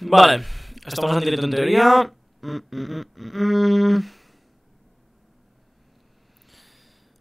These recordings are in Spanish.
vale, estamos en directo en teoría. Mm, mm, mm,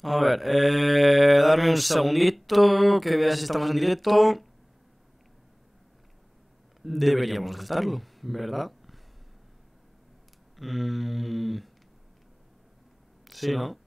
A ver, eh, darme un segundito que vea si estamos en directo. Deberíamos de estarlo, ¿verdad? sí, ¿no?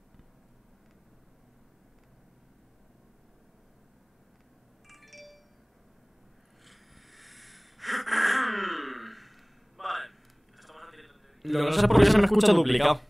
Lo que no sé por qué se me escucha duplicado.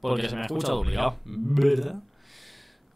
Porque se me escucha duplicado. ¿Verdad?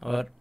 A ver.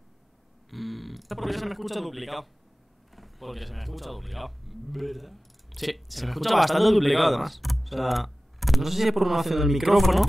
No sé por qué se me escucha duplicado. Porque se me escucha duplicado. ¿Verdad? Sí, se me escucha bastante duplicado además. O sea, no sé si es por una opción del micrófono.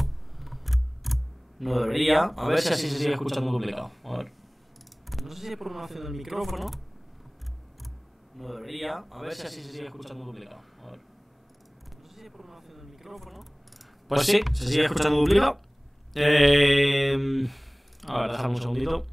No debería. A ver si así se sigue escuchando duplicado. A ver. No sé si es por una opción del micrófono. No debería. A ver si así se sigue escuchando duplicado. A ver. No sé si es por una opción del micrófono. Pues sí, se sigue escuchando duplicado. Eh, a ver, déjame un segundito.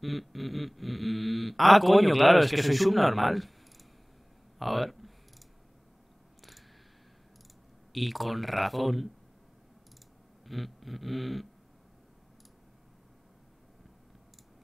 Mm, mm, mm, ah, coño, claro, es que soy subnormal. A ver. Y con razón.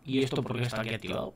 ¿Y esto por qué está aquí activado?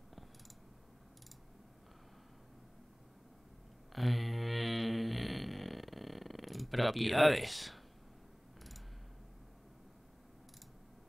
Eh, propiedades.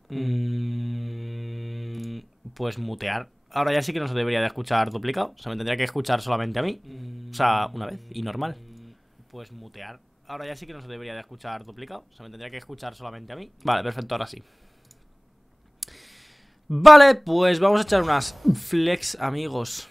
Mm, pues mutear. Ahora ya sí que no se debería de escuchar duplicado. O sea, me tendría que escuchar solamente a mí. O sea, una vez. Y normal. Pues mutear. Ahora ya sí que no se debería de escuchar duplicado. O sea, me tendría que escuchar solamente a mí. Vale, perfecto, ahora sí. Vale, pues vamos a echar unas flex, amigos.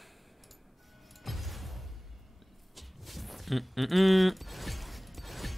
Mm, mm, mm.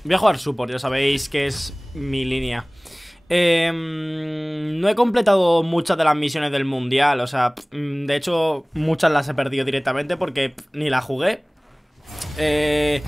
Voy a jugar support, ya sabéis que es mi línea. Em, no he completado muchas de las misiones del mundial, o sea, de hecho muchas las he perdido directamente porque ni las jugué. Eh,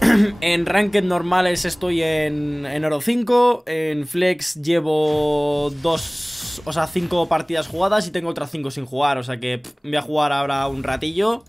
en ranked normales estoy en, en oro 5, en flex llevo dos, o sea, 5 partidas jugadas y tengo otras 5 sin jugar, o sea que voy a jugar ahora un ratillo,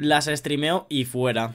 las streameo y fuera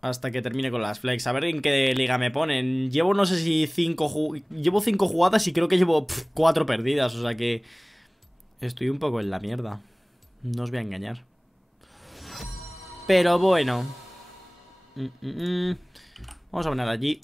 hasta que termine con las flex. A ver en qué liga me ponen. Llevo no sé si cinco llevo cinco jugadas y creo que llevo cuatro perdidas, o sea que estoy un poco en la mierda. No os voy a engañar. Pero bueno. Mm, mm, mm. Vamos a poner allí.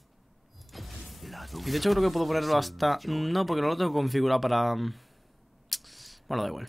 Y de hecho creo que puedo ponerlo hasta... No, porque no lo tengo configurado para... Bueno, da igual.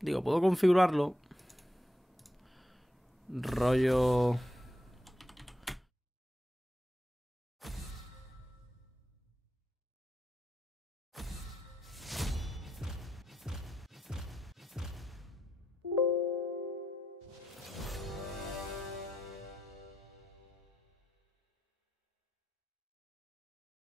Digo, puedo configurarlo. Rollo...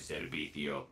servicio.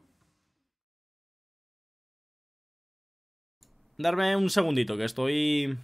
Darme un segundito, que estoy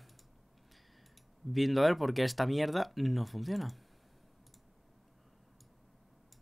viendo a ver por qué esta mierda no funciona.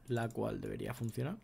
La cual debería funcionar.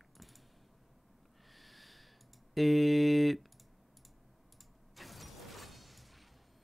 Eh...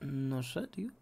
No sé, tío.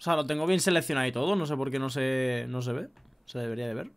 O sea, lo tengo bien seleccionado y todo. No sé por qué no se, no se ve. Se debería de ver.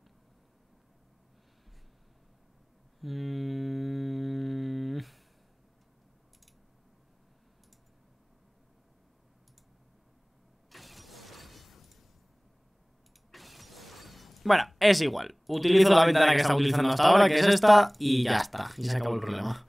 Mm. Bueno, es igual. Utilizo la ventana que estaba utilizando hasta ahora, que es esta, y ya está. Y se acabó el problema.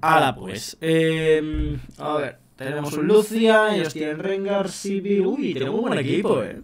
Ahora pues. Eh, a ver. Tenemos un Lucia, ellos tienen Rengar, Civil. Uy, tenemos un buen equipo, eh.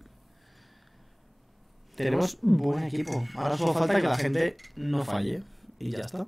Tenemos un buen equipo. Ahora solo falta que la gente no falle. Y ya está.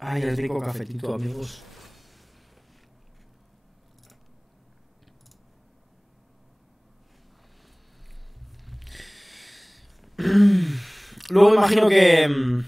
Ay, el rico cafetito, amigos. Luego imagino que...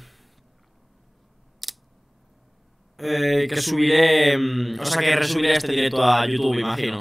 eh, que subiré... mm, O sea, que resubiré este directo a YouTube, imagino.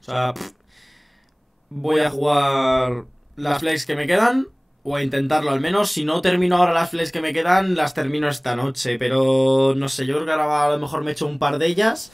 O sea... Voy a jugar las flex que me quedan. O a intentarlo al menos. Si no termino ahora las flex que me quedan, las termino esta noche. Pero no sé, yo creo que ahora a lo mejor me echo un par de ellas.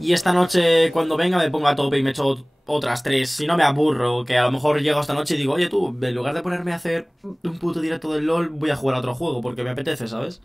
Y esta noche, cuando venga, me pongo a tope y me echo otras tres. Si no me aburro, que a lo mejor llego esta noche y digo, oye tú, en lugar de ponerme a hacer un puto directo del LOL, voy a jugar a otro juego porque me apetece, ¿sabes?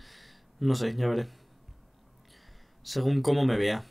No sé, ya veré. Según cómo me vea.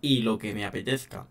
Y lo que me apetezca.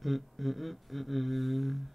Mm, mm, mm,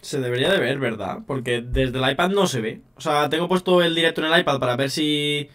Se debería de ver, ¿verdad? Porque desde el iPad no se ve. O sea, tengo puesto el directo en el iPad para ver si...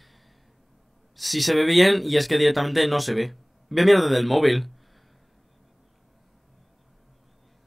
Si se ve bien y es que directamente no se ve. Voy a desde el móvil.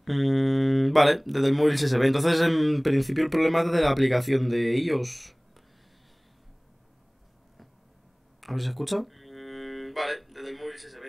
Mm, vale, desde el móvil sí se ve. Entonces, en principio, el problema es de la aplicación de iOS. A ver si se escucha. Mm, vale, desde el móvil sí se ve.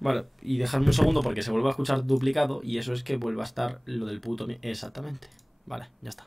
Vale, y dejadme un segundo porque se vuelve a escuchar duplicado y eso es que vuelva a estar lo del puto. Exactamente. Vale, ya está.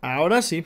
Ahora sí.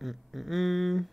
Mm, mm,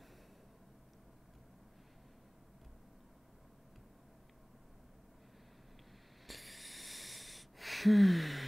mm.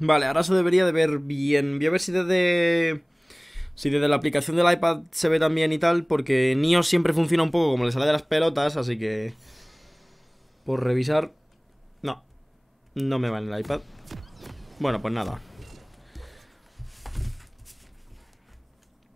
Vale, ahora se debería de ver bien. Voy a ver si desde. Si desde la aplicación del iPad se ve tan bien y tal, porque Nio siempre funciona un poco como le sale de las pelotas, así que. Por revisar. No. No me va en el iPad. Bueno, pues nada.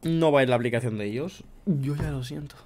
No va en la aplicación de ellos. Yo ya lo siento.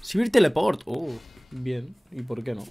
Sivir Teleport. Oh, bien. ¿Y por qué no?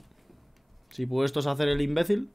Si puestos a hacer el imbécil.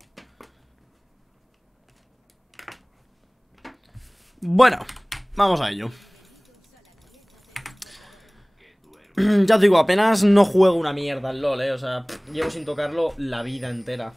Bueno, vamos a ello. Ya os digo, apenas no juego una mierda al LOL, eh. O sea, llevo sin tocarlo la vida entera.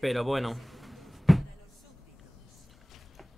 Pero bueno.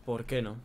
¿Por qué no?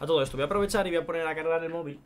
A todo esto, voy a aprovechar y voy a poner a cargar el móvil.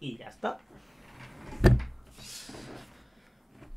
Y ya está.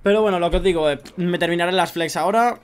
Pero bueno, lo que os digo, eh, me terminaré las flex ahora.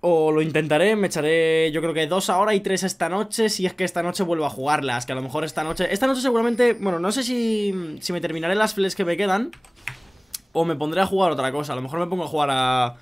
O lo intentaré, me echaré yo creo que dos ahora y tres esta noche Si es que esta noche vuelvo a jugarlas Que a lo mejor esta noche... Esta noche seguramente... Bueno, no sé si, si me terminaré las flex que me quedan O me pondré a jugar otra cosa A lo mejor me pongo a jugar a...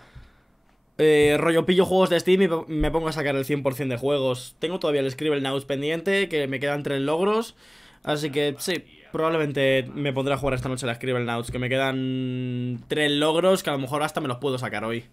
Eh, rollo pillo juegos de Steam y me pongo a sacar el 100% de juegos Tengo todavía el Scribble Nows pendiente Que me quedan tres logros Así que sí, probablemente me pondré a jugar esta noche la Scribble Notes Que me quedan tres logros que a lo mejor hasta me los puedo sacar hoy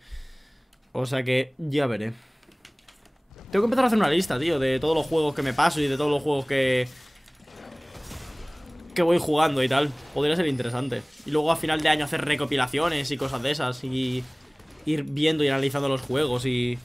o sea que ya veré. Tengo que empezar a hacer una lista, tío, de todos los juegos que me paso y de todos los juegos que... Que voy jugando y tal. Podría ser interesante. Y luego a final de año hacer recopilaciones y cosas de esas. Y ir viendo y analizando los juegos y...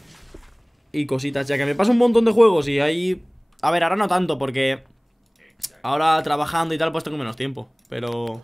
Y cositas. Ya que me paso un montón de juegos y ahí... A ver, ahora no tanto porque... Ahora trabajando y tal pues tengo menos tiempo. Pero...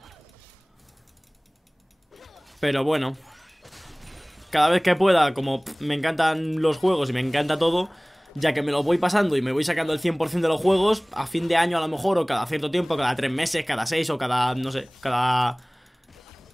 Pero bueno cada vez que pueda, como me encantan los juegos y me encanta todo, ya que me lo voy pasando y me voy sacando el 100% de los juegos, a fin de año a lo mejor, o cada cierto tiempo, cada tres meses, cada seis o cada, no sé, cada...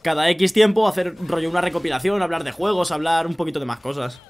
Cada X tiempo hacer rollo una recopilación, hablar de juegos, hablar un poquito de más cosas.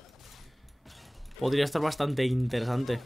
Podría estar bastante interesante,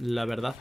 la verdad.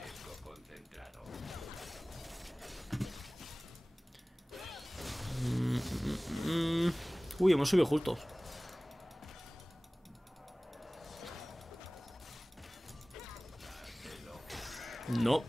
Uy, hemos subido justos. No.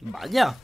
Vaya.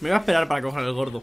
Me voy a esperar para coger el gordo.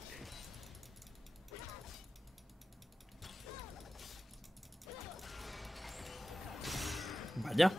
Vaya.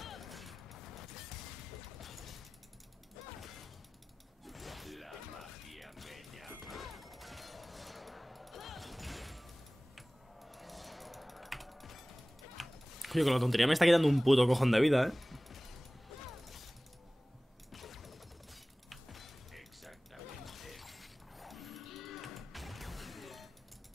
Oye, con la tontería me está quitando un puto cojón de vida, eh.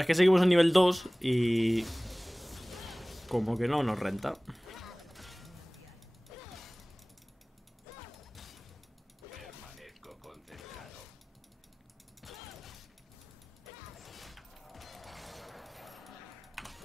Es que seguimos en nivel 2 y... Como que no nos renta.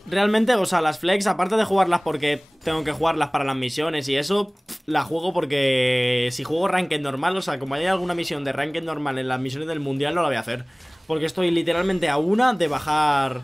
Realmente, o sea, las flex, aparte de jugarlas porque tengo que jugarlas para las misiones y eso, la juego porque si juego ranked normal, o sea, como hay alguna misión de ranked normal en las misiones del mundial, no la voy a hacer. Porque estoy literalmente a una de bajar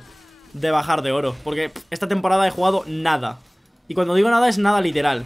de bajar de oro. Porque esta temporada he jugado nada. Y cuando digo nada es nada literal.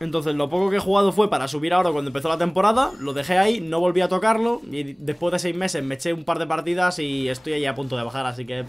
Entonces lo poco que he jugado fue para subir ahora cuando empezó la temporada, lo dejé ahí, no volví a tocarlo y después de seis meses me eché un par de partidas y estoy ahí a punto de bajar, así que...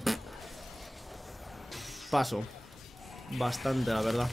Paso. Bastante, la verdad.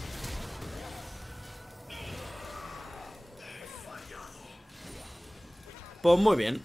Pues muy bien.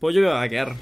Pues yo voy a hackear.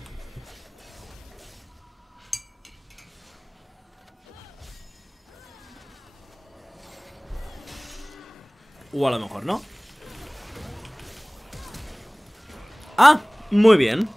O a lo mejor no. Ah, muy bien.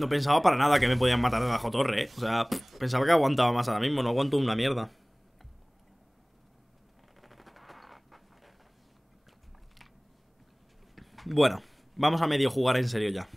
No pensaba para nada que me podían matar de bajo torre, ¿eh? O sea, pensaba que aguantaba más ahora mismo. No aguanto una mierda. Bueno, vamos a medio jugar en serio ya.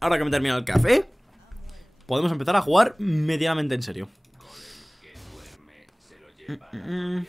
Ahora que me termina el café, podemos empezar a jugar medianamente en serio. Lleva la Mm.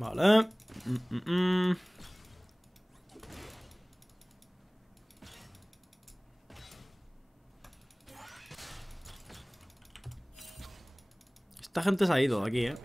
Vale. Mm, mm, mm. Esta gente se ha ido de aquí, eh.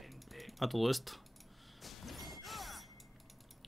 A todo esto.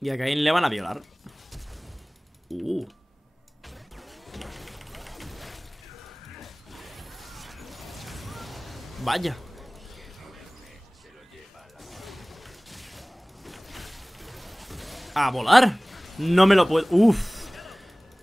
Y a Caín le van a violar. Uh. Vaya. A volar. No me lo puedo... Uf.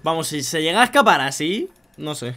Vamos, si se llega a escapar así... No sé.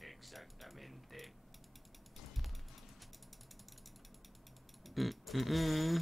Exactamente. Mm, mm.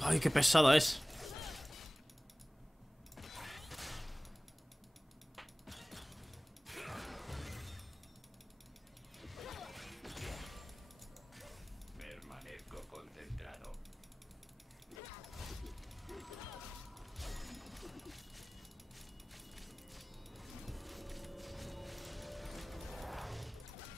Ay, qué pesada es.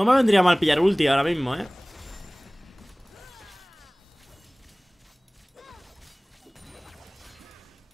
no me vendría mal pillar ulti ahora mismo, ¿eh?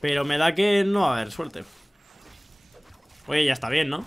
Pero me da que no va a haber suerte. Oye, ya está bien, ¿no?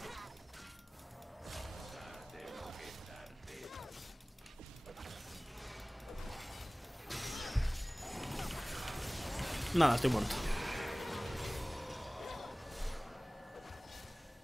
Nada, estoy muerto.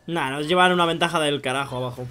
Nada, nos llevan una ventaja del carajo abajo.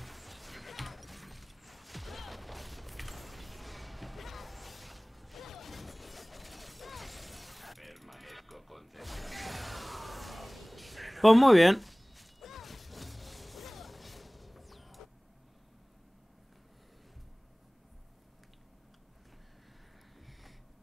Pues muy bien.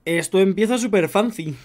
Esto empieza súper fancy.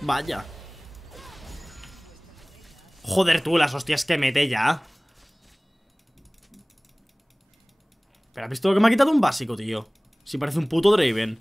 Vaya. Joder tú, las hostias que mete ya. Pero has visto que me ha quitado un básico, tío. Si parece un puto Draven.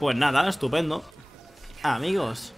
Pues nada, estupendo. Amigos.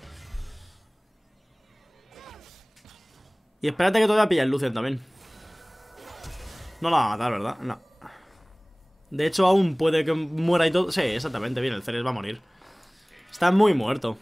Y espérate que todavía pilla el también. No la va a matar, ¿verdad? No. De hecho, aún puede que muera y todo. Sí, exactamente, bien, el Ceres va a morir. Está muy muerto.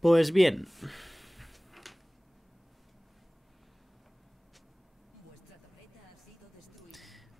Pues bien.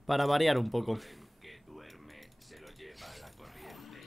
Para variar un poco. Que duerme se lo lleva la corriente.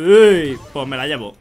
Uy, pues me la llevo.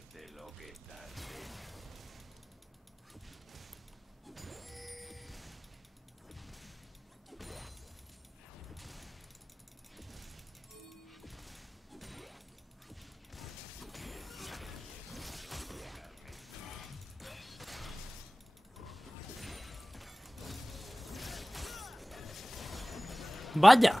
Vaya.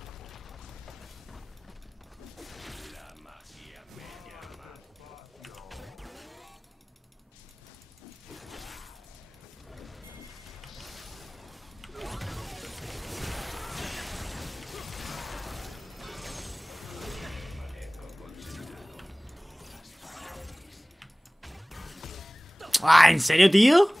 Serio, tío?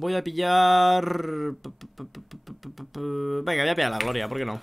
Voy a pillar... Venga, voy a pillar la gloria, ¿por qué no?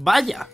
Vaya.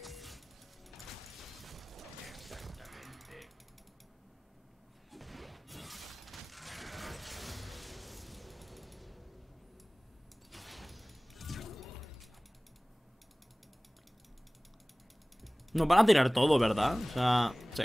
Nos van a tirar todo, ¿verdad? O sea, sí.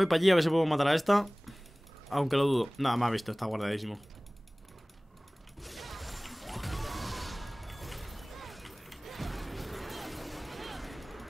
Voy para allí a ver si puedo matar a esta. Aunque lo dudo. Nada, me ha visto, está guardadísimo.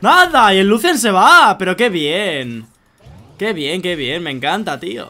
¡Nada! Y el Lucian se va. Pero qué bien. Qué bien, qué bien. Me encanta, tío.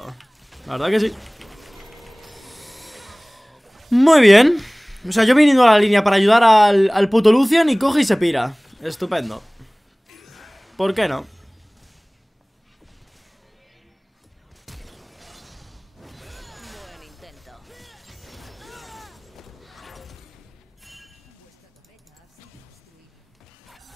La verdad que sí. Muy bien. O sea, yo viniendo a la línea para ayudar al, al puto Lucian y coge y se pira. Estupendo. ¿Por qué no?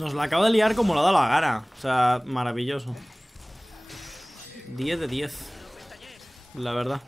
Nos la acaba de liar como le ha dado la gana. O sea, maravilloso. 10 de 10. La verdad.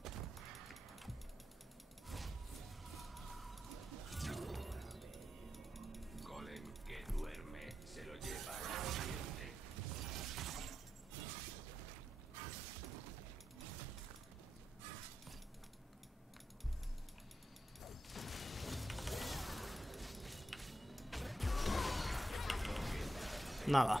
Nada.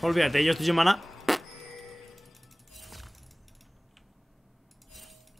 Olvídate, yo estoy sin mana.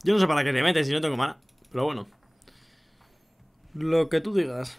Yo no sé para qué te metes si no tengo mana. Pero bueno. Lo que tú digas.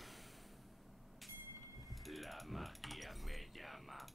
La magia me llama.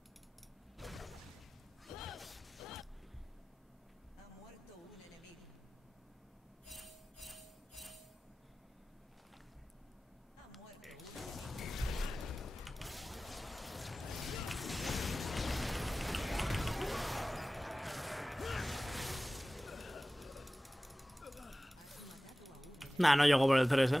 Nah, no llego por el 3, eh.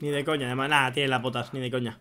Ni de coña, además. Nada, tiene las botas, ni de coña.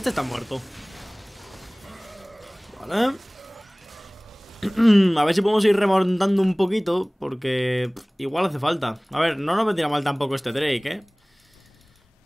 Este está muerto. Vale. A ver si podemos ir remontando un poquito, porque igual hace falta. A ver, no nos vendría mal tampoco este Drake, ¿eh?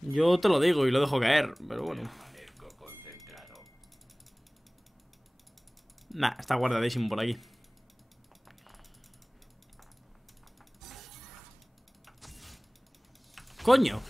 Yo te lo digo y lo dejo caer, pero bueno. Nah, está guardadísimo por aquí. ¡Coño!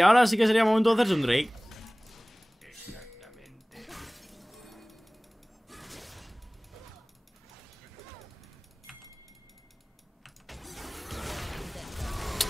Y ahora sí que sería momento de hacerse un Drake.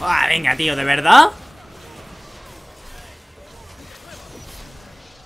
Ah, venga, tío, ¿de verdad?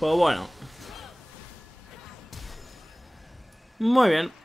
Pues bueno Muy bien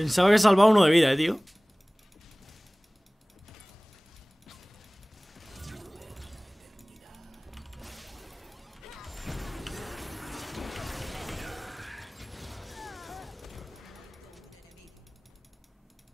Pensaba que salvaba uno de vida, eh, tío.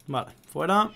Vale, fuera.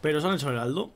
Pero sale el heraldo.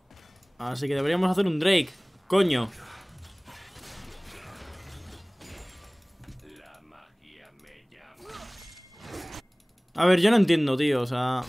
Así que deberíamos hacer un Drake. Coño. La magia me llama. A ver, yo no entiendo, tío, o sea...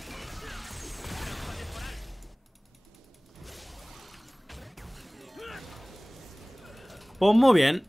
Pues muy bien.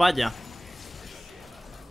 Vaya.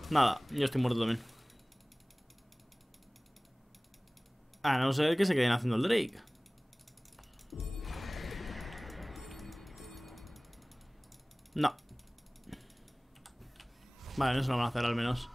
Nada, yo estoy muerto también. A no ser que se queden haciendo el Drake. No. Vale, no se lo van a hacer al menos.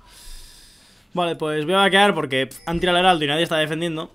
Vale, pues voy a vaquear porque han tirado el heraldo y nadie está defendiendo.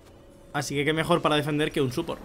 Así que qué mejor para defender que un support.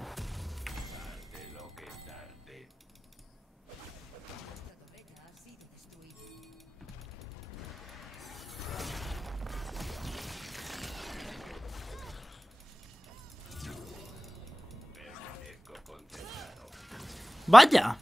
¡Vaya!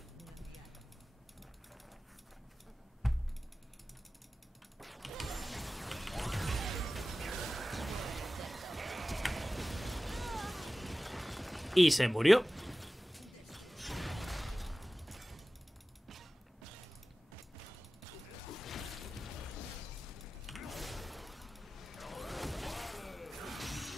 Y se murió.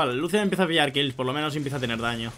Vale, empieza a pillar kills, por lo menos empieza a tener daño.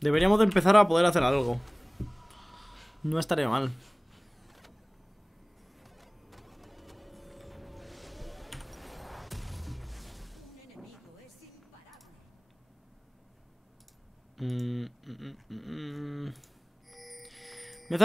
Deberíamos de empezar a poder hacer algo. No estaría mal.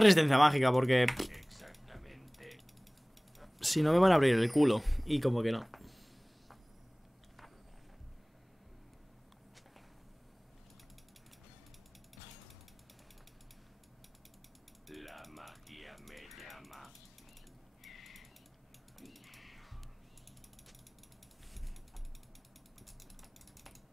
Resistencia mágica porque si no me van a abrir el culo. Y como que no.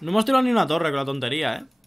No hemos tirado ni una torre con la tontería, eh.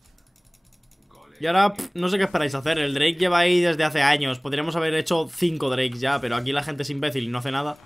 Y ahora no sé qué esperáis hacer. El Drake lleva ahí desde hace años. Podríamos haber hecho 5 Drakes ya, pero aquí la gente es imbécil y no hace nada.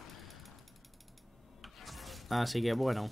Así que bueno.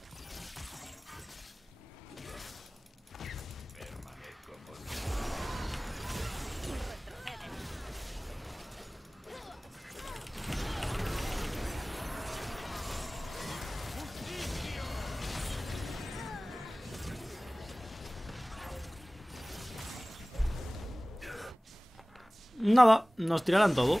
Nos tirarán todo.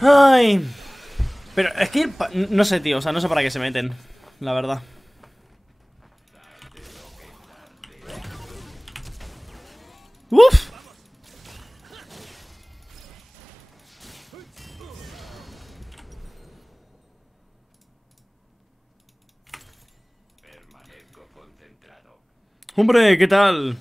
Ay. Pero es que, no sé, tío, o sea, no sé para qué se meten, la verdad. Hombre, ¿qué tal?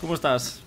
¿Cómo estás?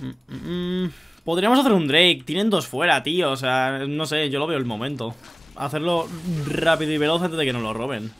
Mm, mm, mm. Podríamos hacer un Drake. Tienen dos fuera, tío. O sea, no sé, yo lo veo el momento. Hacerlo rápido y veloz antes de que nos lo roben.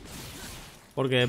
Porque...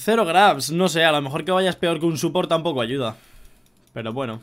cero grabs. No sé, a lo mejor que vayas peor que un support tampoco ayuda. Pero bueno,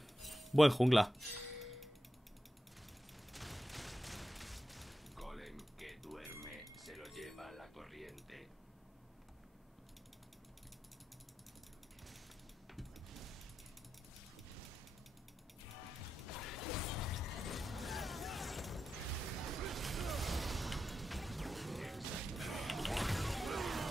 buen jungla.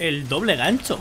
El doble gancho.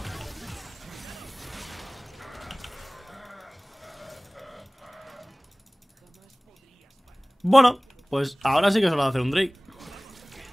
Bueno, pues ahora sí que se va a hacer un Drake.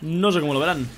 No sé cómo lo verán.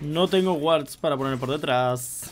No tengo wards para poner por detrás.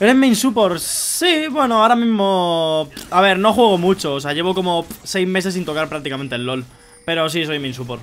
¿Eres main support? Sí, bueno, ahora mismo... A ver, no juego mucho, o sea, llevo como 6 meses sin tocar prácticamente el LoL. Pero sí, soy main support.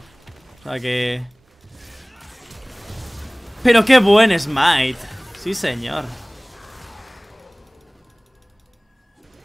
O sea que... Pero qué buen smite. Sí, señor.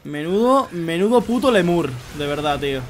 Menudo, menudo puto lemur, de verdad, tío.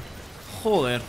Joder.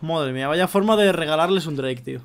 Madre mía, vaya forma de regalarles un Drake, tío.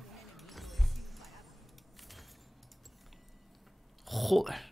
Joder.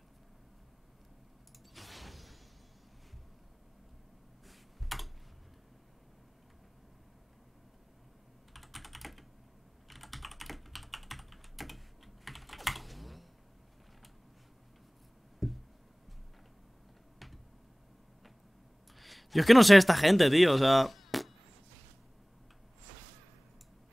Yo es que no sé esta gente, tío, o sea...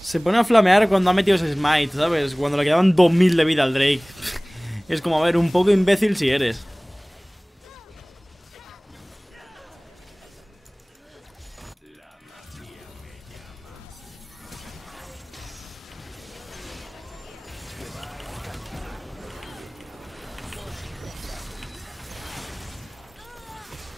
Se pone a flamear cuando ha metido ese smite, ¿sabes? Cuando le quedaban 2000 de vida al Drake. Es como, a ver, un poco imbécil si eres.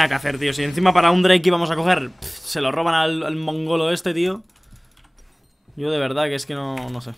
Nada que hacer, tío. Si encima para un Drake íbamos a coger, se lo roban al, al mongolo este, tío. Yo de verdad que es que no, no sé.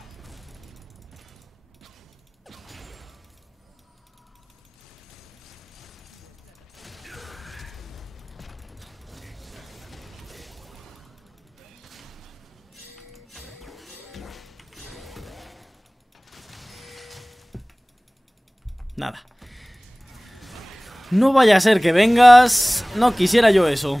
No vaya a ser que vengas. No quisiera yo eso.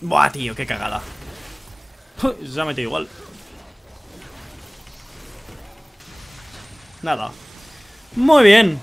Buah, tío, qué cagada. Se ha metido igual. Nada. Muy bien.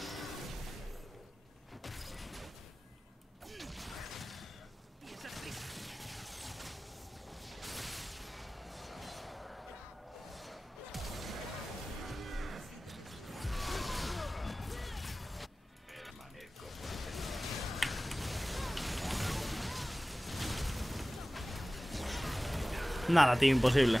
Nada, tío, imposible.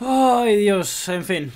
Ay, Dios, en fin.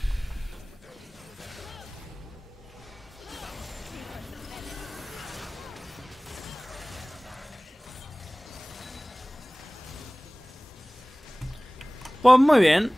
Pues muy bien.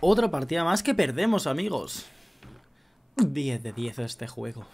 Otra partida más que perdemos, amigos. 10 de 10 este juego.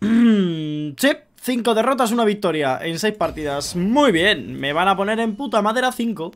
sí, 5 derrotas, una victoria en 6 partidas. Muy bien, me van a poner en puta madera 5.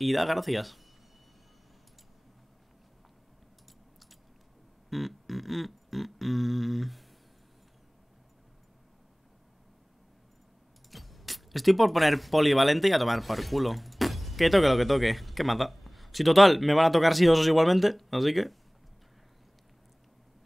Y da gracias. Mm, mm, mm, mm. Estoy por poner polivalente y a tomar por culo. Que toque lo que toque. ¿Qué más da? Si total, me van a tocar sí osos igualmente. Así que...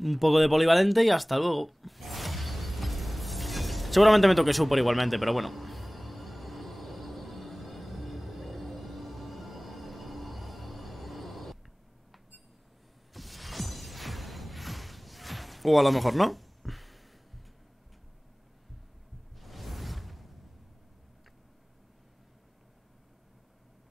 Un poco de polivalente y hasta luego. Seguramente me toque super igualmente, pero bueno. O a lo mejor no.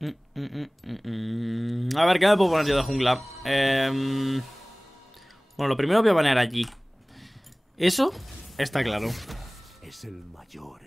Mm, mm, mm, a ver, ¿qué me puedo poner yo de jungla? Em, bueno, lo primero voy a poner allí. Eso está claro. Es el mayor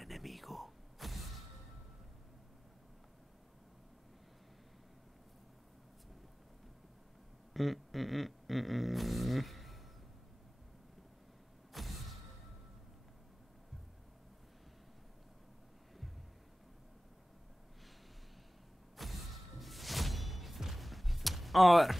A ver.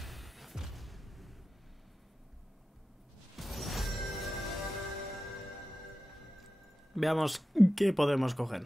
Veamos qué podemos coger.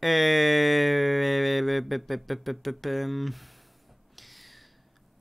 Eh...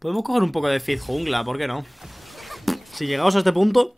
Podemos coger un poco de Fit Jungla, ¿por qué no? Si llegamos a este punto...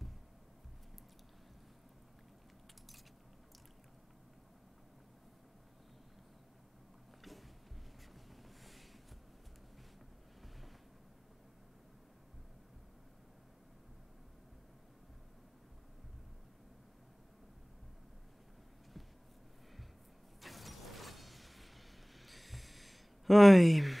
Ay...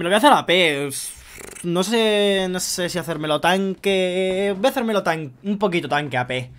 Me lo voy a hacer a P. No sé, no sé si hacérmelo tanque. Voy a hacérmelo tan, un poquito tanque a P.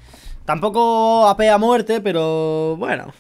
Tampoco a P a muerte, pero bueno.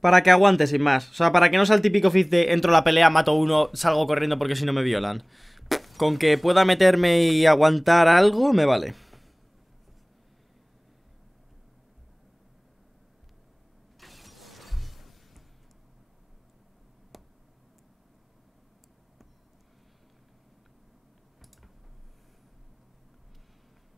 Para que aguante sin más. O sea, para que no sea el típico fit de entro a la pelea, mato uno, salgo corriendo porque si no me violan. Con que pueda meterme y aguantar algo, me vale.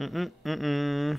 Mm,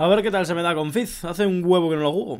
A ver qué tal se me da con Fizz. Hace un huevo que no lo juego.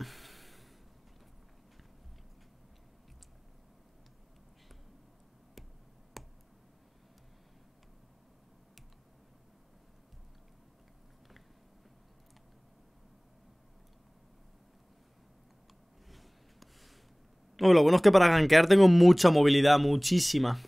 Oh, lo bueno es que para gankear tengo mucha movilidad, muchísima.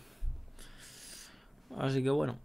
Así que bueno.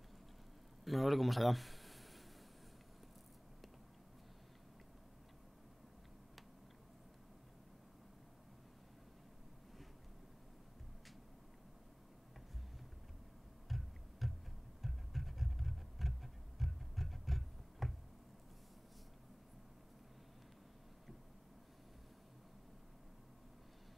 A ver cómo se da.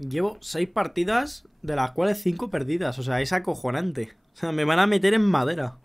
Llevo seis partidas, de las cuales cinco perdidas. O sea, es acojonante. O sea, me van a meter en madera.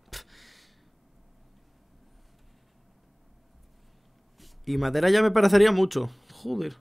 Y madera ya me parecería mucho. Joder.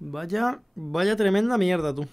Vaya, vaya tremenda mierda, tú.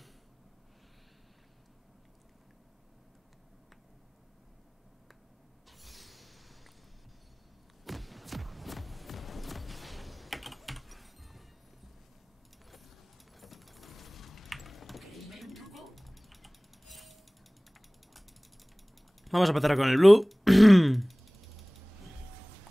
Vamos a empezar con el blue.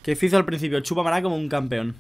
que hizo al principio, chupa maná como un campeón.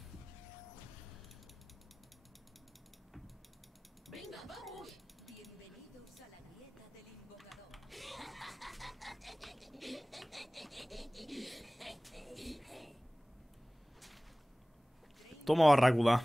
Toma barracuda.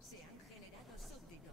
Se han generado súbditos.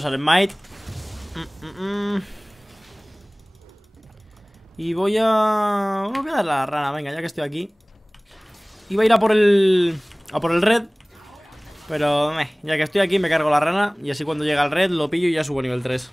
Voy a Might. Mm, mm, mm. Y voy a... Voy a dar la rana, venga, ya que estoy aquí. Iba a ir a por el... A por el red. Pero, ya que estoy aquí me cargo la rana. Y así cuando llega el red lo pillo y ya subo a nivel 3.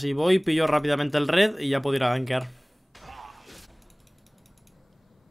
Así voy, pillo rápidamente el red y ya puedo ir a gankear.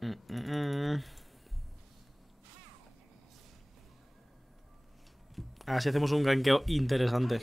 Mm, mm, mm. Así hacemos un ganqueo interesante.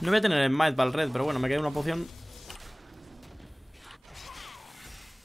No voy a tener el might para el red, pero bueno, me queda una poción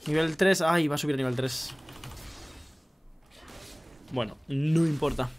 Nivel 3. Ay, va a subir a nivel 3. Bueno, no importa.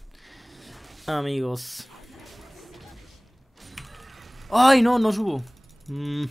Amigos. ¡Ay, no! No subo. Mm.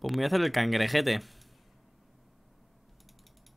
Pues voy a hacer el cangrejete.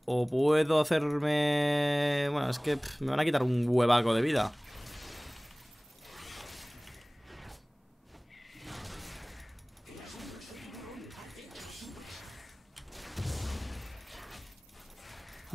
O puedo hacerme... Bueno, es que me van a quitar un huevaco de vida.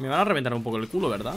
Me van a reventar un poco el culo, ¿verdad?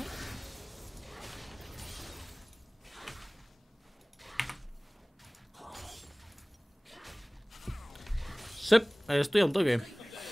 Sí, estoy a un toque.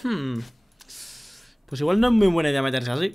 Hmm. Pues igual no es muy buena idea meterse así.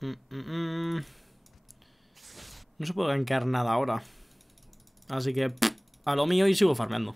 Mm, mm, mm. Nada ahora. Así que a lo mío y sigo farmeando.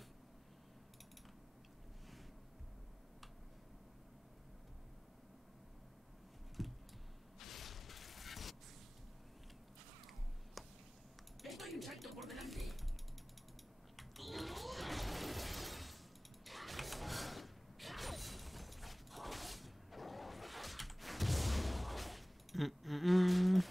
Mm, mm, mm.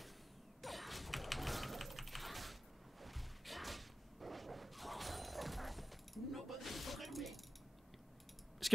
Es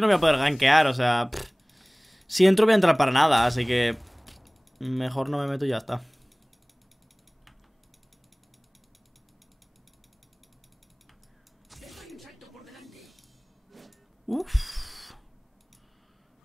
gankear, o sea... Si entro voy a entrar para nada, así que... Mejor no me meto y ya está. Uf.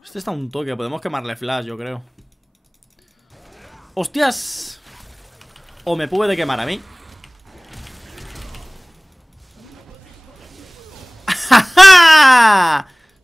Este está un toque, podemos quemarle flash, yo creo. ¡Hostias! O me puede quemar a mí.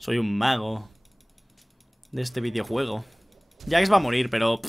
Soy un mago de este videojuego. Jax va a morir, pero...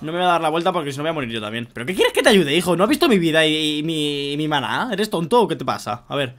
no me voy a dar la vuelta porque si no voy a morir yo también. ¿Pero qué quieres que te ayude, hijo? ¿No has visto mi vida y, y mi, y mi maná? ¿Eres tonto o qué te pasa? A ver.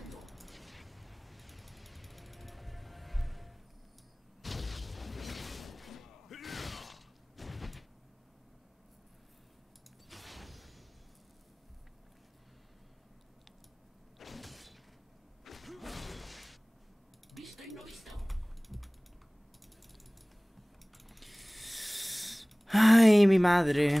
Ay, mi madre.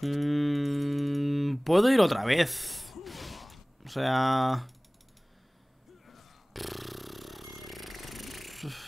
Mm, Puedo ir otra vez. O sea...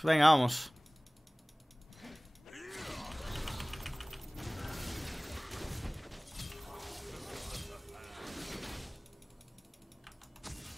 Venga, vamos.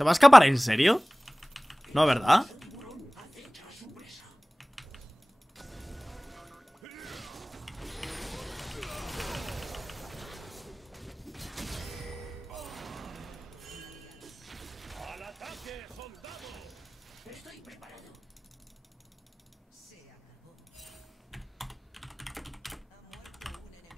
¿Se va a escapar en serio? No, ¿verdad?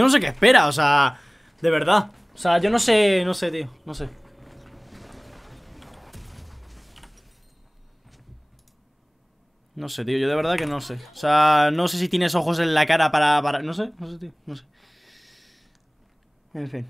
Yo no sé qué espera, o sea, de verdad. O sea, yo no sé, no sé, tío, no sé. No sé, tío, yo de verdad que no sé. O sea, no sé si tienes ojos en la cara para... para... No sé, no sé, tío, no sé. En fin.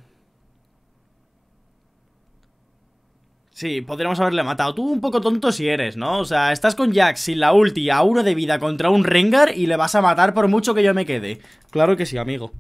Sí, podríamos haberle matado. Tú un poco tonto si eres, ¿no? O sea, estás con Jax sin la ulti a uno de vida contra un Rengar y le vas a matar por mucho que yo me quede. Claro que sí, amigo.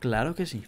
Claro que sí.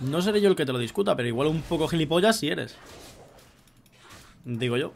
No seré yo el que te lo discuta, pero igual un poco gilipollas si eres. Digo yo.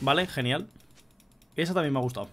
Vale, genial. Esa también me ha gustado.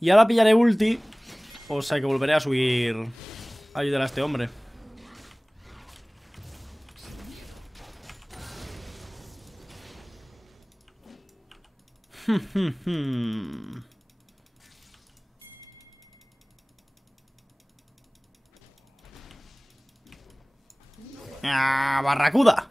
Y ahora pillaré ulti. O sea que volveré a subir. A ayudar a este hombre. ¡Ah, barracuda!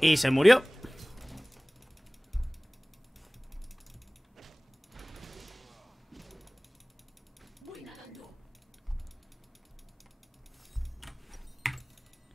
Y se murió.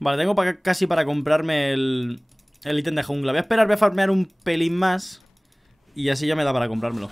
Vale, tengo casi para comprarme el, el ítem de jungla. Voy a esperar, voy a farmear un pelín más. Y así ya me da para comprármelo.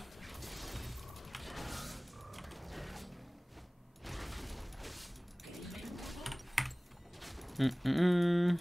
Mm, mm, mm.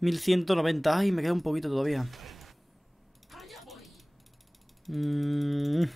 $1190. Ay, me queda un poquito todavía. Mm.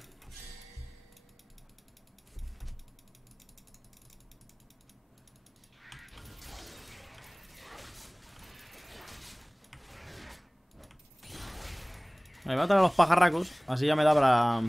Me voy a a los pajarracos. Así ya me da para...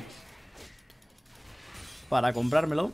Para comprármelo.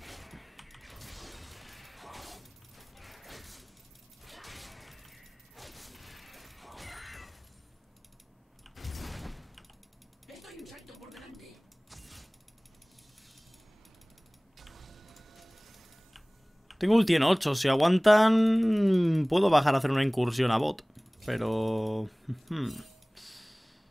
Tengo ulti en 8. Si aguantan... Puedo bajar a hacer una incursión a bot. Pero... hmm.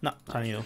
No, se han ido.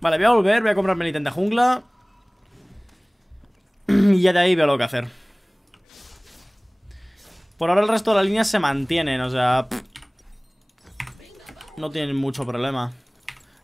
Vale, voy a volver, voy a comprarme el ítem de jungla. Y ya de ahí veo lo que hacer. Por ahora el resto de las líneas se mantienen, o sea... No tienen mucho problema.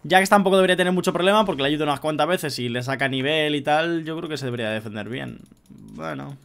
Jax tampoco debería tener mucho problema porque le ayuda unas cuantas veces y le saca nivel y tal. Yo creo que se debería defender bien. Bueno.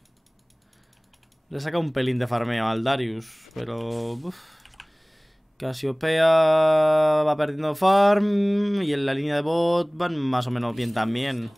Le saca un pelín de farmeo al Darius, pero... uf. Casiopea va perdiendo farm y en la línea de bot van más o menos bien también.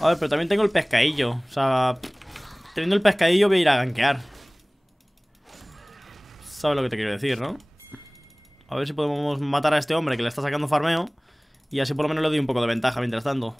A ver, pero también tengo el pescadillo. O sea, teniendo el pescadillo voy a ir a gankear. ¿Sabes lo que te quiero decir, no? A ver si podemos matar a este hombre que le está sacando farmeo. Y así por lo menos le doy un poco de ventaja mientras tanto.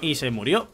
Y se murió.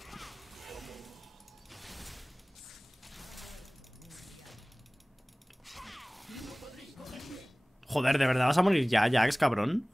Joder, ¿de verdad vas a morir ya, Jax, cabrón?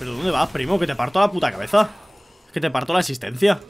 ¿Pero dónde vas, primo? Que te parto la puta cabeza Que te parto la existencia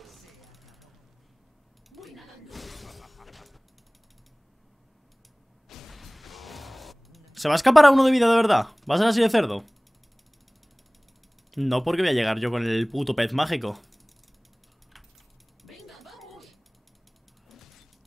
¿Se va a escapar a uno de vida de verdad? ¿Va a ser así de cerdo? No porque voy a llegar yo con el puto pez mágico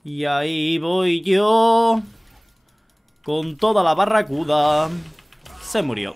Y ahí voy yo. Con toda la barracuda. Se murió.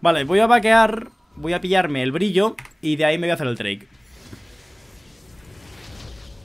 Vale, voy a vaquear. Voy a pillarme el brillo Y de ahí me voy a hacer el Drake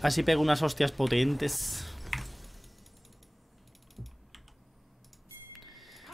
Así pego unas hostias potentes.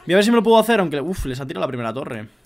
Voy a ver si me lo puedo hacer Aunque, uff, les ha tirado la primera torre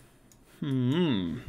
Mm.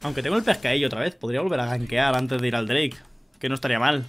Aunque tengo el pescadillo otra vez Podría volver a gankear antes de ir al Drake Que no estaría mal.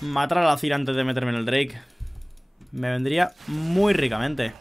Matar a la antes de meterme en el Drake Me vendría muy ricamente.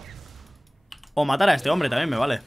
O matar a este hombre también me vale.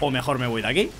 O mejor me voy de aquí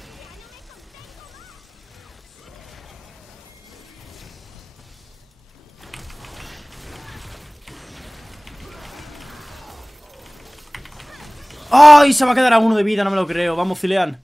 ¡Ay! Se va a quedar a uno de vida, no me lo creo. Vamos, Zilean.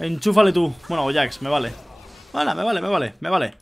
Enchúfale tú. Bueno, o Jax, me vale. Vale, me vale, me vale, me vale.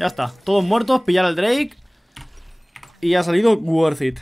Ya está. Todos muertos, pillar al Drake. Y ha salido worth it.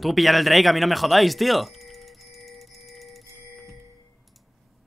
Tú pillar el Drake, a mí no me jodáis, tío.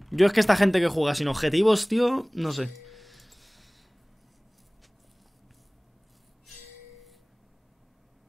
Yo es que esta gente que juega sin objetivos, tío, no sé.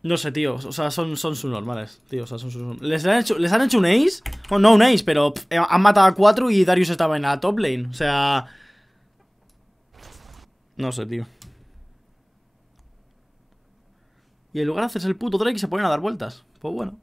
No sé, tío. O sea, son, son subnormales, tío. O sea, son subnormales. ¿Les han hecho, ¿Les han hecho un ace? Bueno, no un ace, pero eh, han matado a cuatro y Darius estaba en la top lane. O sea... No sé, tío. Y en lugar de hacerse el puto Drake se ponen a dar vueltas. Pues bueno.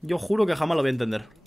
Yo juro que jamás lo voy a entender.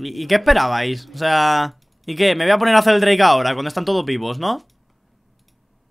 ¿Y, qué esperabais? O sea... ¿Y qué? Me voy a poner a hacer el Drake ahora, cuando están todos vivos, ¿no?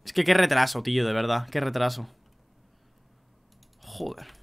Es que qué retraso, tío, de verdad. Qué retraso. Joder.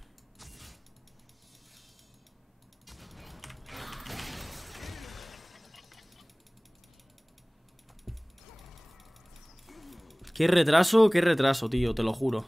Qué retraso, qué retraso, tío, te lo juro.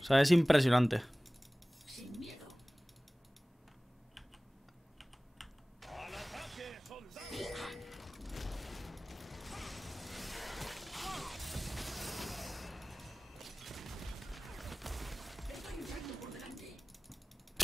O sea, es impresionante.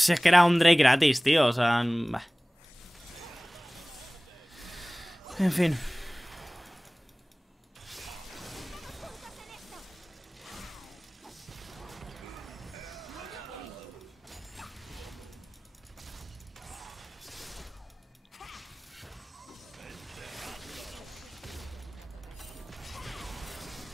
Si es que era un Drake gratis, tío, o sea... En fin.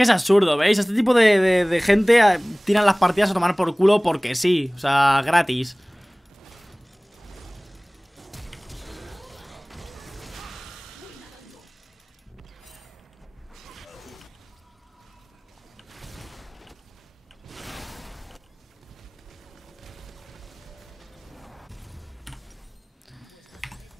Que es absurdo, ¿veis? Este tipo de, de- gente eh, tiran las partidas a tomar por culo porque sí. O sea, gratis.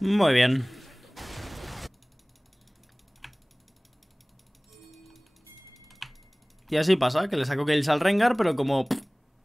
Muy bien. Y así pasa, que le saco kills al Rengar, pero como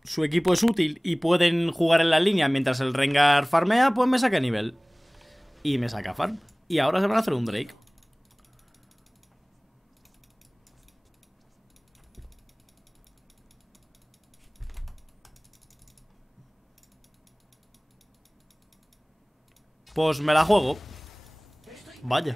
su equipo es útil y pueden jugar en la línea mientras el Rengar farmea, pues me saca nivel. Y me saca farm. Y ahora se van a hacer un Drake. Pues me la juego. Vaya.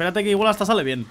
Espérate que igual hasta sale bien.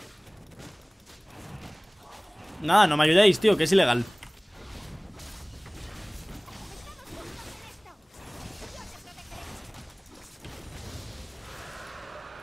Nada, no me ayudéis, tío, que es ilegal.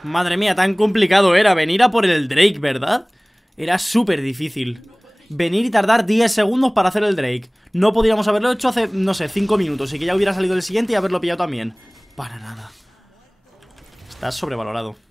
Madre mía, tan complicado era venir a por el Drake, ¿verdad? Era súper difícil. Venir y tardar 10 segundos para hacer el Drake. No podríamos haberlo hecho hace, no sé, 5 minutos y que ya hubiera salido el siguiente y haberlo pillado también. Para nada. Estás sobrevalorado.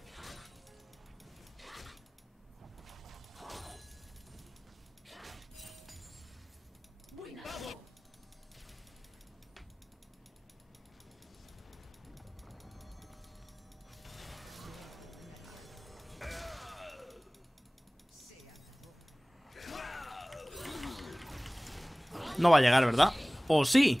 No va a llegar, ¿verdad? ¿O oh, sí?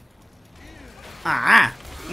¡Ah!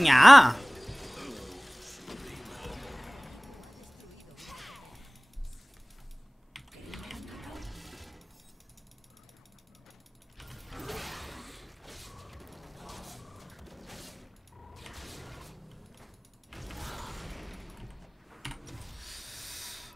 ¡Ah!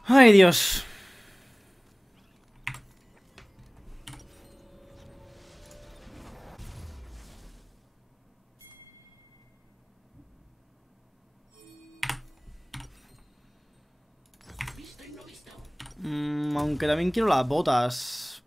Ay, Dios. Aunque también quiero las botas.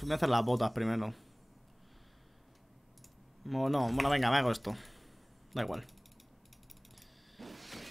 Voy a hacer las botas primero. No, no, bueno, venga, me hago esto. Da igual.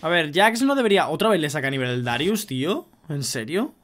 A ver, Jax no debería... ¿Otra vez le saca nivel el Darius, tío? ¿En serio?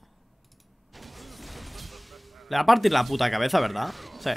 Le va a partir la puta cabeza, ¿verdad? Sí.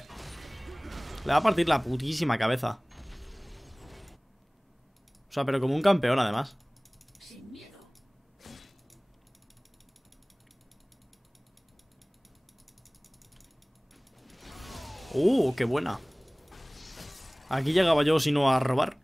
Le va a partir la putísima cabeza. O sea, pero como un campeón, además. ¡Uh, qué buena! Aquí llegaba yo, sino a robar.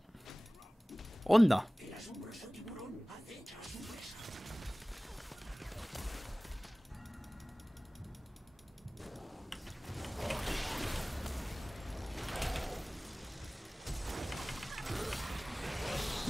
¡Onda!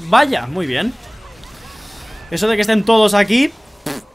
Vaya, muy bien Eso de que estén todos aquí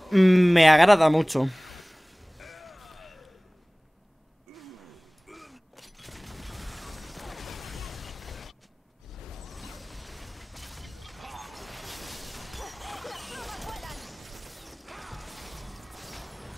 Me agrada mucho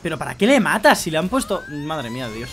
¿Pero para qué le matas? Si le han puesto... Madre mía, Dios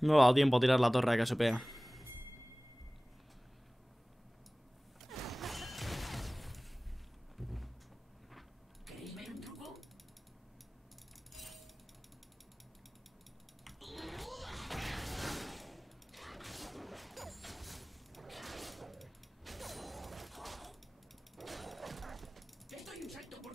No ha dado tiempo a tirar la torre que se pega.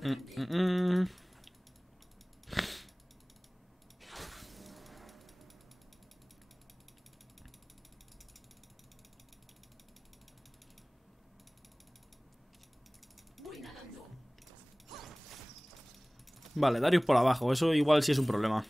Mm, mm, mm. Vale, Darius por abajo. Eso igual sí es un problema.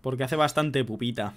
Porque hace bastante pupita.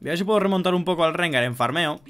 Voy a ver si puedo remontar un poco al Rengar en farmeo.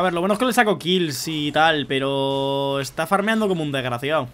A ver, lo bueno es que le saco kills y tal, pero está farmeando como un desgraciado.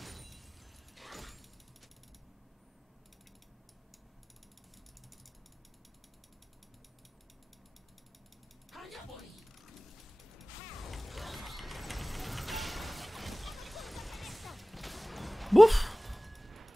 ¡Buf!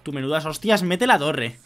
Tu menudas hostias, mete la torre.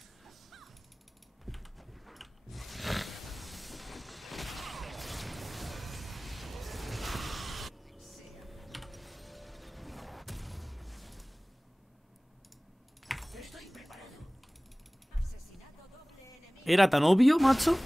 ¿Era tan obvio, macho?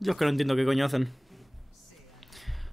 Yo es que no entiendo qué coño hacen.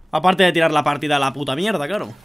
Aparte de tirar la partida a la puta mierda, claro.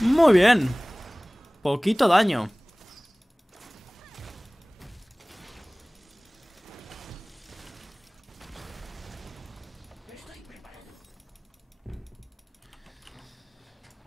Muy bien. Poquito daño.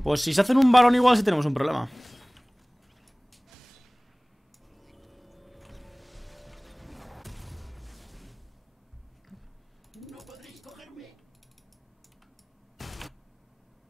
Pues si se hacen un balón igual sí tenemos un problema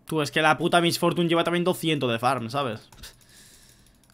Tú, es que la puta Miss Fortune lleva también 200 de farm, ¿sabes?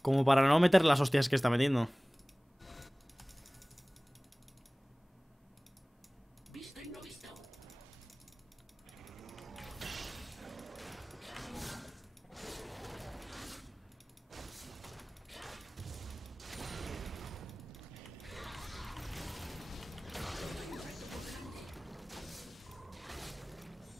Como para no meter las hostias que está metiendo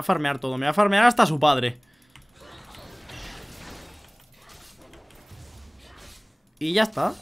a farmear todo. Me va a farmear hasta su padre. Y ya está.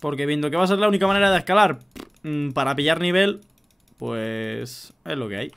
Porque viendo que va a ser la única manera de escalar mm, para pillar nivel, pues es lo que hay.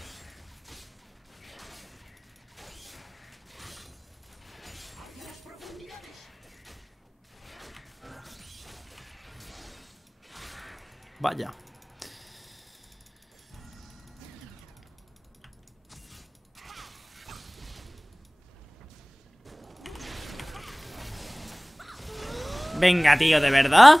Venga, tío, ¿de verdad?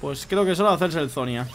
Pues creo que solo hacerse el Zonia.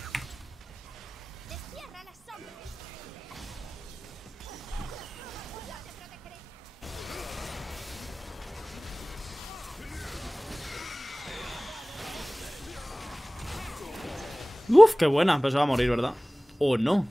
Uf, qué buena, pero se va a morir, ¿verdad? ¿O no?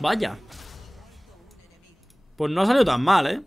Vaya Pues no ha salido tan mal, ¿eh?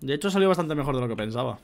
De hecho ha salido bastante mejor de lo que pensaba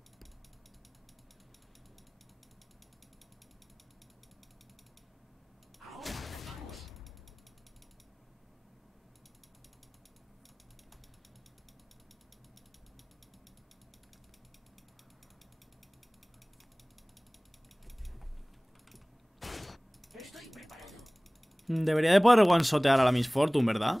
Debería de poder one-shotear a la Miss Fortune, ¿verdad?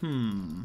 Hmm.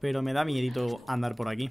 Pero me da miedito andar por aquí.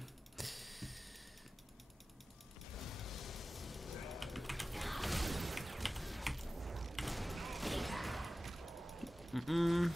Mm, mm.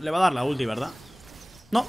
Le va a dar la ulti, ¿verdad? No,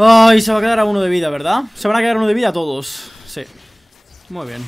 Ay, se va a quedar a uno de vida, ¿verdad? Se van a quedar uno de vida todos. Sí. Muy bien.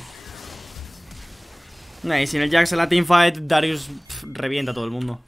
Y sin el Jax en la teamfight, Darius revienta a todo el mundo.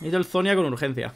Necesito Zonia con urgencia.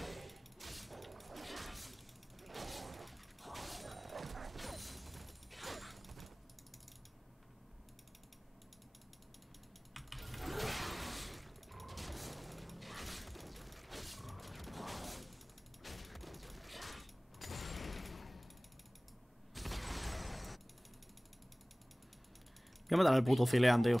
Voy a matar al puto Zilean, tío.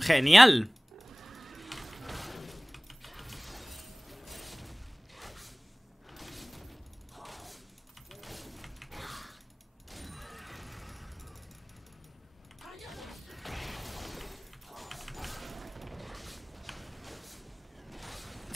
Genial.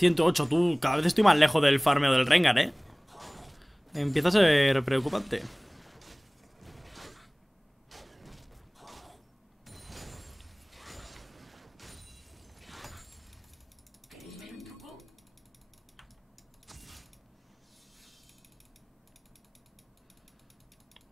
108, tú, cada vez estoy más lejos del farmeo del Rengar, ¿eh? Empieza a ser preocupante.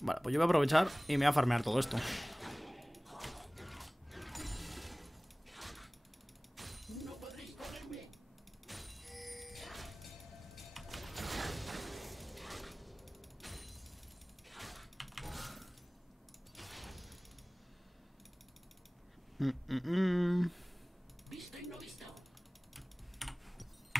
Vale, pues yo voy a aprovechar y me voy a farmear todo esto.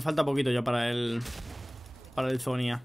Me falta poquito ya para el. Para el Zonia.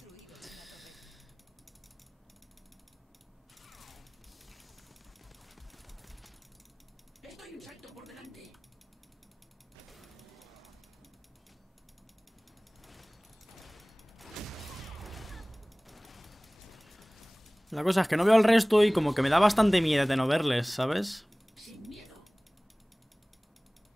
La cosa es que no veo al resto y como que me da bastante miedo de no verles, ¿sabes?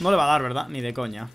No le va a dar, ¿verdad? Ni de coña.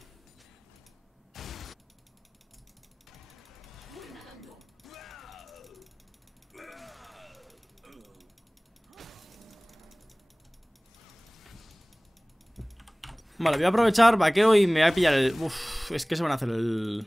Vale, voy a aprovechar, vaqueo y me voy a pillar el... Uf, es que se van a hacer el...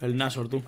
El Nashor, tú.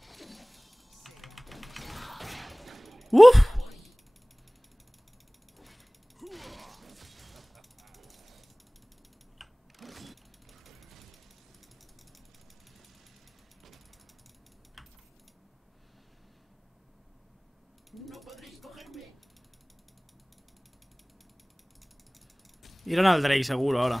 Irán al Drake seguro ahora.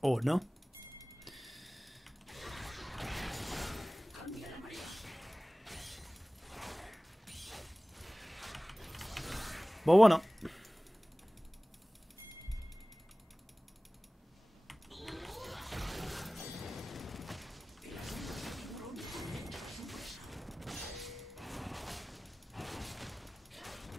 ¿O no? Pues bueno.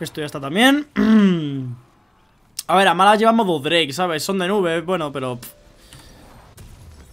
Esto ya está también. A ver, a malas llevamos dos Drake, ¿sabes? Son de nube, bueno, pero...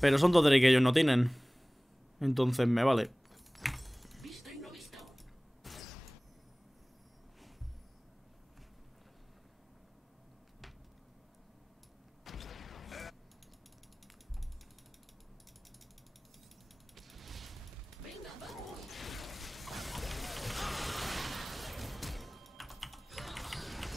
Pero son dos Drake que ellos no tienen. Entonces me vale.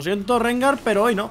Lo siento, Rengar, pero hoy no.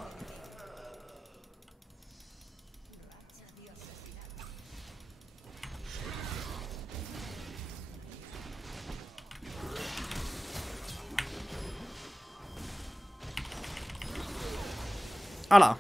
¡Hala!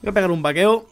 Voy a pegar un vaqueo.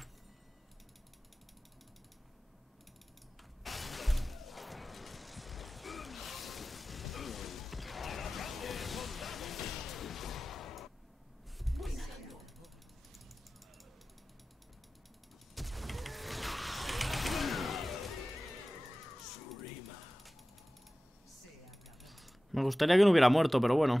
Gustaría que no hubiera muerto, pero bueno.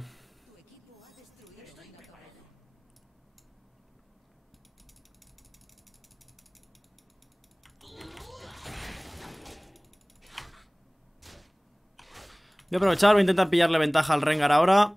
Voy a aprovechar, voy a intentar pillarle ventaja al Rengar ahora.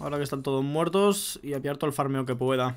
Ahora que están todos muertos y a pillar todo el farmeo que pueda.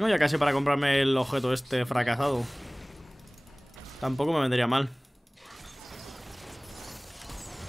Tengo ya casi para comprarme el objeto este fracasado. Tampoco me vendría mal.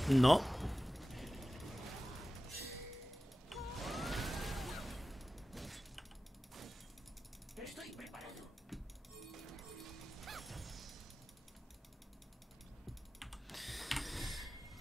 No.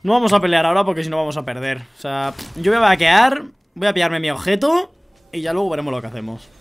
No vamos a pelear ahora porque si no vamos a perder. O sea, yo voy a vaquear, voy a pillarme mi objeto y ya luego veremos lo que hacemos.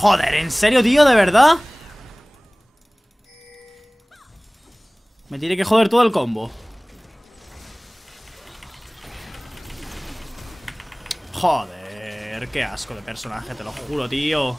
Joder, ¿en serio, tío? ¿De verdad? Me tiene que joder todo el combo. Joder, qué asco de personaje, te lo juro, tío.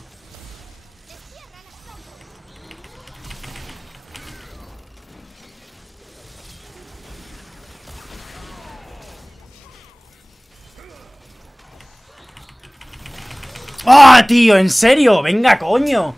¡Ah, tío! ¿En serio? ¡Venga, coño!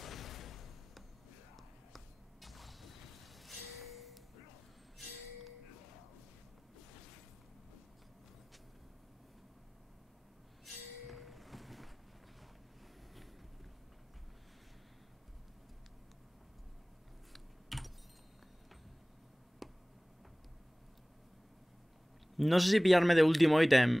No sé si pillarme de último ítem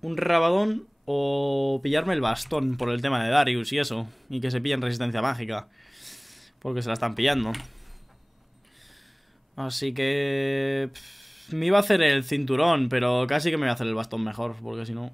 un rabadón o pillarme el bastón por el tema de Darius y eso. Y que se pillen resistencia mágica. Porque se la están pillando. Así que... Me iba a hacer el cinturón, pero casi que me voy a hacer el bastón mejor, porque si no...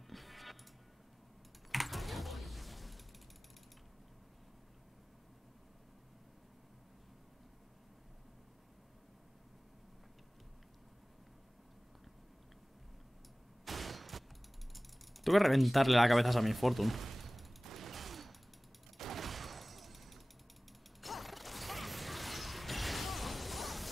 Tengo que reventarle la cabeza a mi Fortune.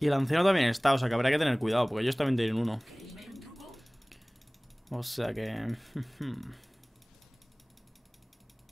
Y el anciano también está, o sea que habrá que tener cuidado, porque ellos también tienen uno. O sea que...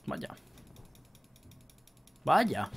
Vaya. Vaya.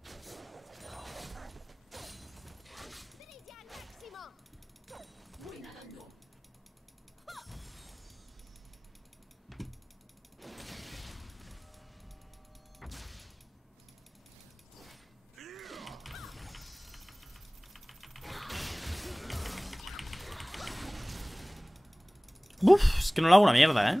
Que no le hago una mierda, ¿eh?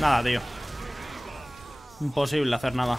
Nada, tío. Imposible hacer nada.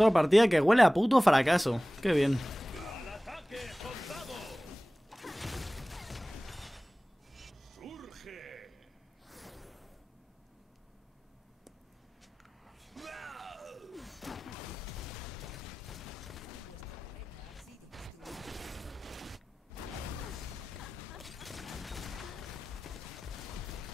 Otra partida que huele a puto fracaso. Qué bien.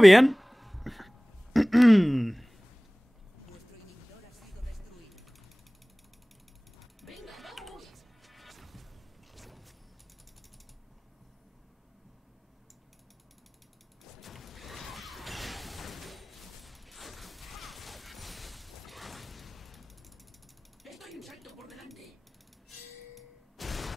Bien.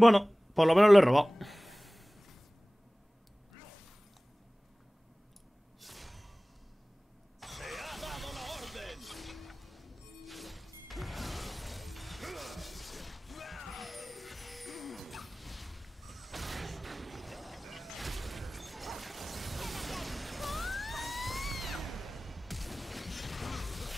Bueno, por lo menos lo he robado.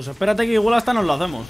Pues espérate que igual hasta nos lo hacemos.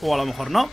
O a lo mejor no.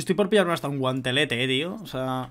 Que estoy por pillarme hasta un guantelete, eh, tío. O sea...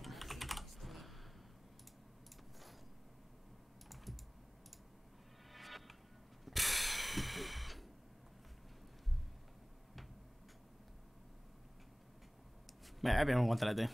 Me voy a pillar un guantelete.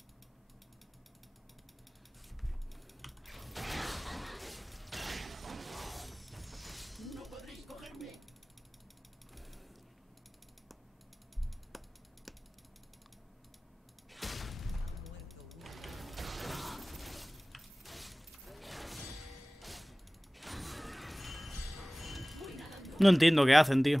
No entiendo qué hacen, tío.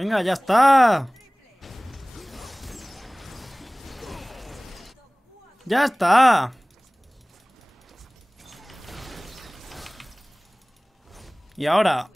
Venga, ya está. Ya está. Y ahora,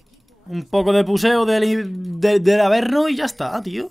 un poco de puseo del, de- del Averno y ya está, tío.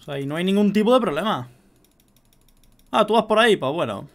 O sea, y no hay ningún tipo de problema. Ah, tú vas por ahí, pues bueno.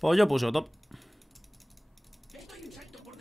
Pues yo puse top.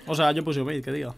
O sea, yo puse mid, que diga.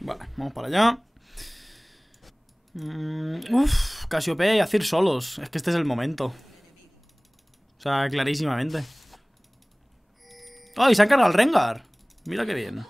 Vale, vamos para allá. Mm, uf, Casiopea y Azir solos. Es que este es el momento. O sea, clarísimamente. ¡Ay! se ha cargado el Rengar. Mira qué bien.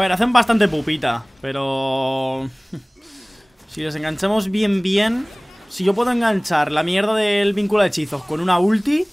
ver, hacen bastante pupita, pero... Si les enganchamos bien, bien... Si yo puedo enganchar la mierda del vínculo de hechizos con una ulti...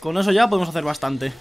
Con eso ya podemos hacer bastante.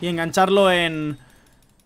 Y engancharlo en...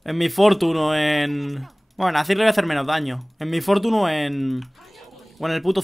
En mi Fortune en... Bueno, así le voy a hacer menos daño. En mi Fortune en... O en el puto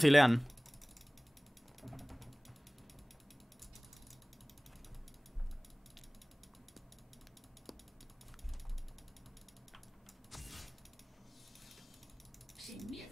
Zilean.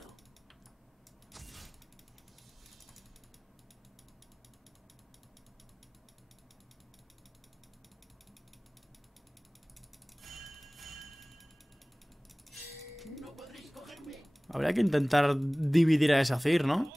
Habría que intentar dividir a ese Azir, ¿no?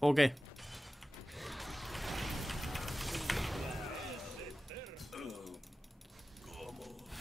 ¿O qué?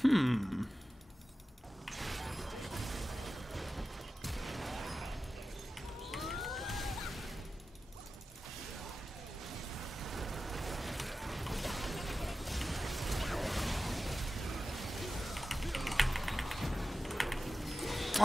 Hmm.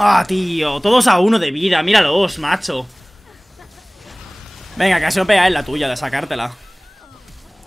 Ah, tío, todos a uno de vida, míralos, macho Venga, Casiopea es la tuya de sacártela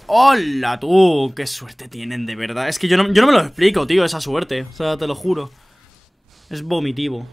¡Hola, tú! ¡Qué suerte tienen, de verdad! Es que yo no, yo no me lo explico, tío, esa suerte O sea, te lo juro Es vomitivo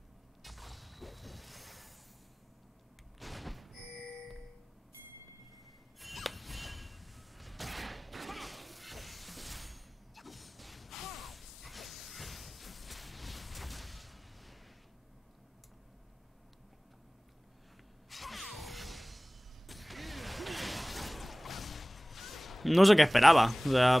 No sé qué esperaba O sea...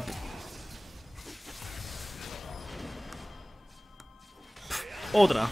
Otra.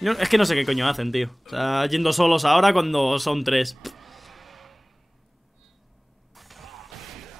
Yo- Es que no sé qué coño hacen, tío. O sea, yendo solos ahora cuando son tres.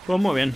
Pues muy bien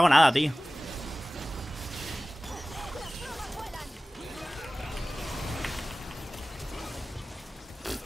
hago nada, tío.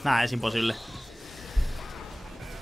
Nada, es imposible.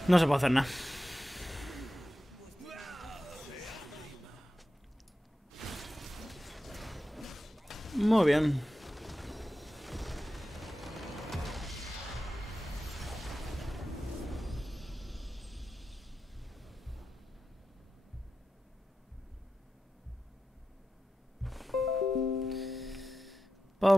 No se puede hacer nada. Muy bien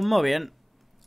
Muy bien.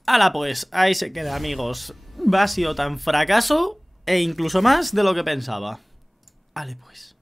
Hala pues, ahí se queda amigos. Ha sido tan fracaso e incluso más de lo que pensaba. Vale pues.